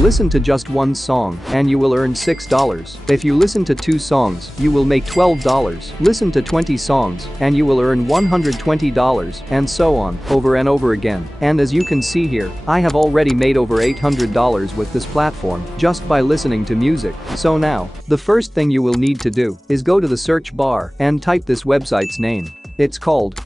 listen to just one song and you will earn $6. If you listen to two songs, you will make $12. Listen to 20 songs and you will earn $120 and so on, over and over again. And as you can see here, I have already made over $800 with this platform just by listening to music. So now, the first thing you will need to do is go to the search bar and type this website's name. It's called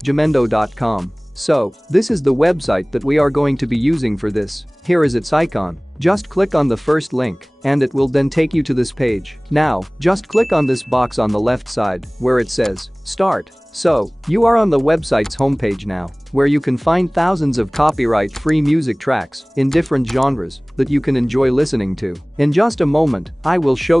jamendo.com. So, this is the website that we are going to be using for this. Here is its icon. Just click on the first link, and it will then take you to this page. Now, just click on this box on the left side, where it says, Start. So, you are on the website's homepage now, where you can find thousands of copyright-free music tracks in different genres that you can enjoy listening to. In just a moment, I will show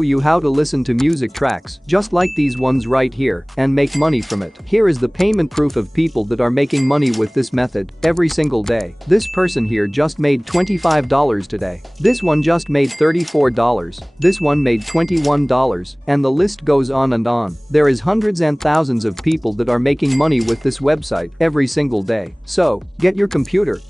you how to listen to music tracks just like these ones right here and make money from it. Here is the payment proof of people that are making money with this method every single day. This person here just made $25 today. This one just made $34. This one made $21 and the list goes on and on. There is hundreds and thousands of people that are making money with this website every single day. So, get your computer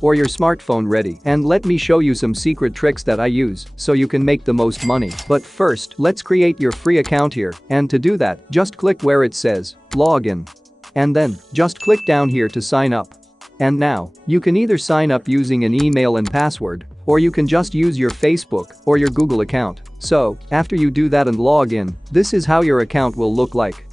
or your smartphone ready and let me show you some secret tricks that I use so you can make the most money. But first, let's create your free account here and to do that, just click where it says login. And then, just click down here to sign up. And now, you can either sign up using an email and password or you can just use your Facebook or your Google account. So, after you do that and log in, this is how your account will look like.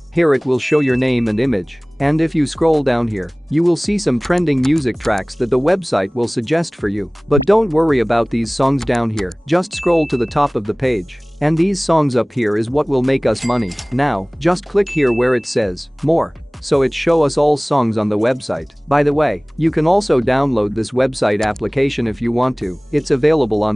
Here it will show your name and image. And if you scroll down here, you will see some trending music tracks that the website will suggest for you. But don't worry about these songs down here, just scroll to the top of the page. And these songs up here is what will make us money. Now, just click here where it says, more so it show us all songs on the website. By the way, you can also download this website application if you want to. It's available on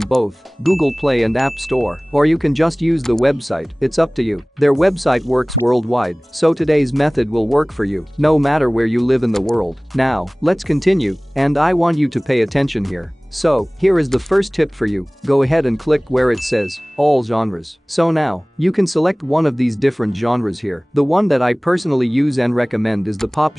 both Google Play and App Store. Or you can just use the website, it's up to you. Their website works worldwide, so today's method will work for you, no matter where you live in the world. Now, let's continue, and I want you to pay attention here. So, here is the first tip for you, go ahead and click where it says, all genres. So now, you can select one of these different genres here. The one that I personally use and recommend is the pop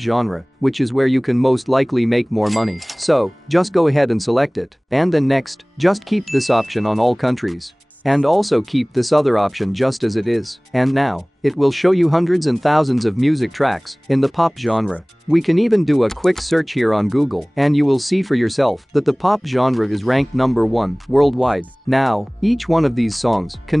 genre, which is where you can most likely make more money. So, just go ahead and select it. And then next, just keep this option on all countries. And also keep this other option just as it is. And now, it will show you hundreds and thousands of music tracks in the pop genre. We can even do a quick search here on Google and you will see for yourself that the pop genre is ranked number 1 worldwide. Now, each one of these songs can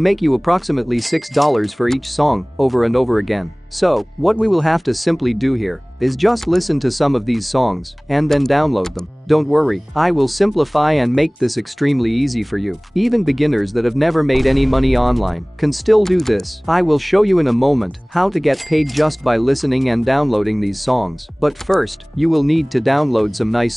make you approximately $6 for each song over and over again. So, what we will have to simply do here is just listen to some of these songs and then download them. Don't worry, I will simplify and make this extremely easy for you. Even beginners that have never made any money online can still do this. I will show you in a moment how to get paid just by listening and downloading these songs. But first, you will need to download some nice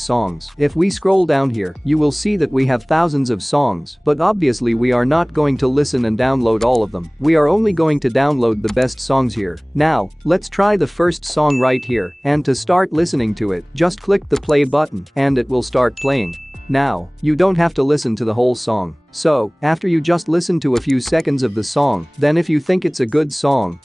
songs. If we scroll down here, you will see that we have thousands of songs, but obviously we are not going to listen and download all of them. We are only going to download the best songs here. Now, let's try the first song right here, and to start listening to it, just click the play button and it will start playing. Now, you don't have to listen to the whole song. So, after you just listen to a few seconds of the song, then if you think it's a good song,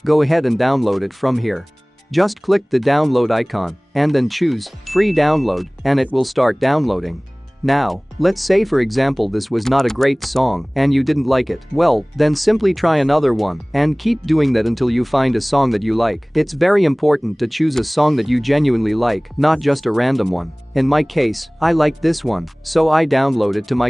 go ahead and download it from here. Just click the download icon and then choose free download and it will start downloading. Now, let's say for example this was not a great song and you didn't like it. Well, then simply try another one and keep doing that until you find a song that you like. It's very important to choose a song that you genuinely like, not just a random one. In my case, I like this one, so I download it to my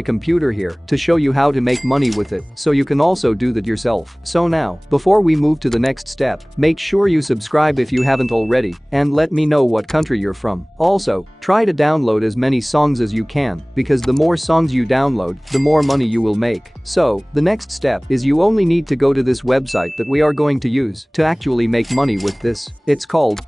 computer here to show you how to make money with it so you can also do that yourself. So now, before we move to the next step, make sure you subscribe if you haven't already and let me know what country you're from. Also, try to download as many songs as you can because the more songs you download, the more money you will make. So, the next step is you only need to go to this website that we are going to use to actually make money with this. It's called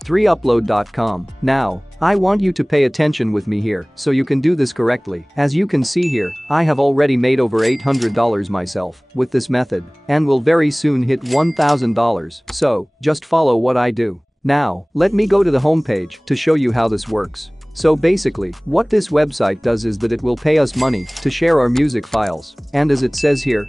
3upload.com. Now, I want you to pay attention with me here so you can do this correctly. As you can see here, I have already made over $800 myself with this method and will very soon hit $1,000. So, just follow what I do. Now, let me go to the homepage to show you how this works. So basically, what this website does is that it will pay us money to share our music files. And as it says here,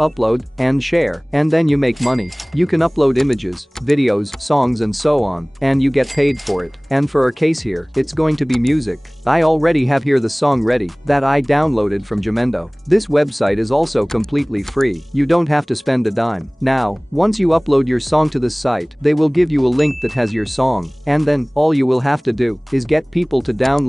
upload and share, and then you make money. You can upload images, videos, songs and so on, and you get paid for it. And for our case here, it's going to be music. I already have here the song ready that I downloaded from Jamendo. This website is also completely free. You don't have to spend a dime. Now, once you upload your song to this site, they will give you a link that has your song. And then, all you will have to do is get people to download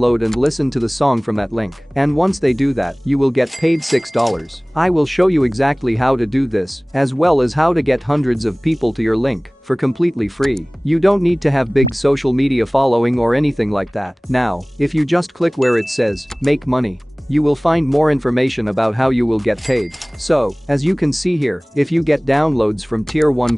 and listen to the song from that link. And once they do that, you will get paid $6. I will show you exactly how to do this, as well as how to get hundreds of people to your link for completely free. You don't need to have big social media following or anything like that. Now, if you just click where it says, make money, you will find more information about how you will get paid. So, as you can see here, if you get downloads from tier 1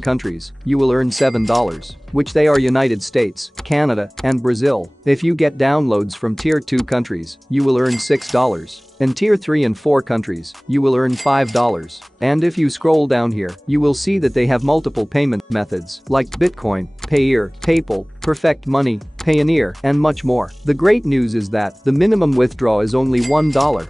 countries, you will earn $7 which they are United States, Canada, and Brazil. If you get downloads from tier 2 countries, you will earn $6. In tier 3 and 4 countries, you will earn $5. And if you scroll down here, you will see that they have multiple payment methods like Bitcoin, Payeer, PayPal, Perfect Money, Payoneer, and much more. The great news is that the minimum withdraw is only $1,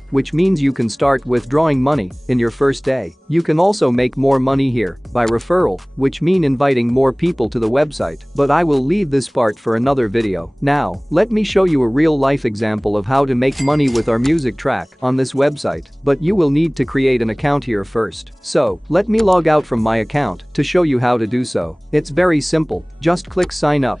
which means you can start withdrawing money in your first day. You can also make more money here by referral, which mean inviting more people to the website website, but I will leave this part for another video. Now, let me show you a real-life example of how to make money with our music track on this website, but you will need to create an account here first. So, let me log out from my account to show you how to do so. It's very simple, just click sign up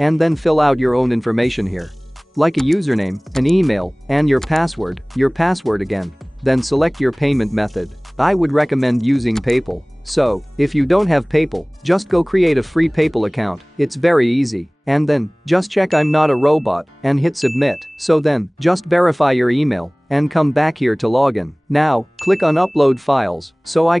and then fill out your own information here. Like a username, an email, and your password, your password again. Then select your payment method. I would recommend using PayPal so, if you don't have PayPal, just go create a free PayPal account, it's very easy. And then, just check I'm not a robot and hit submit. So then, just verify your email and come back here to login. Now, click on upload files so I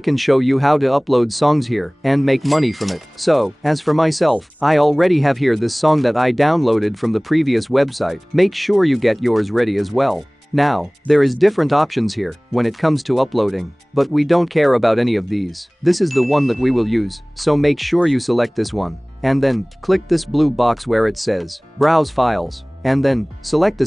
can show you how to upload songs here and make money from it. So, as for myself, I already have here this song that I downloaded from the previous website. Make sure you get yours ready as well. Now, there is different options here when it comes to uploading, but we don't care about any of these. This is the one that we will use, so make sure you select this one. And then, click this blue box where it says, Browse Files. And then, select the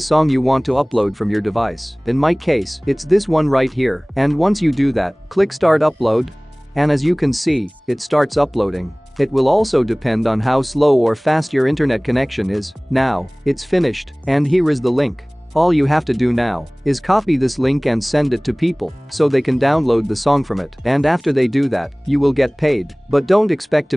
song you want to upload from your device. In my case, it's this one right here. And once you do that, click Start Upload. And as you can see, it starts uploading. It will also depend on how slow or fast your internet connection is. Now, it's finished, and here is the link. All you have to do now is copy this link and send it to people so they can download the song from it. And after they do that, you will get paid. But don't expect to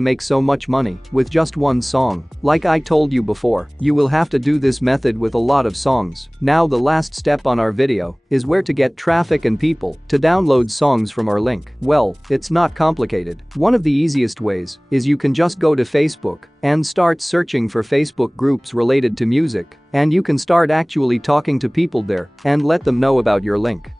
make so much money with just one song. Like I told you before, you will have to do this method with a lot of songs. Now the last step on our video is where to get traffic and people to download songs from our link. Well, it's not complicated. One of the easiest ways is you can just go to Facebook and start searching for Facebook groups related to music. And you can start actually talking to people there and let them know about your link.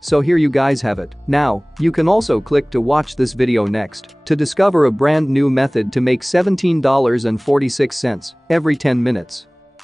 So here you guys have it. Now, you can also click to watch this video next to discover a brand new method to make $17.46 every 10 minutes.